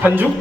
반죽?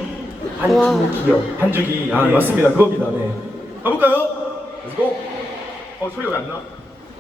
반죽이요. 반죽이 아 맞습니다. 그겁니다. 네. 가볼까요? 렛츠고. 어 소리가 왜 안 나?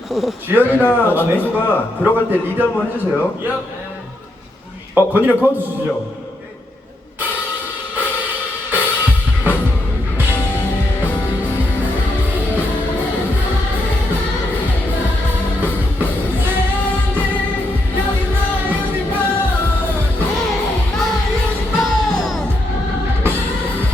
주연이랑 어, 네. 준수가 들어갈 때 리드 한번 해주세요. 어 건이랑 카운트 주시죠.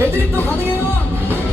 애드립도 가능해요.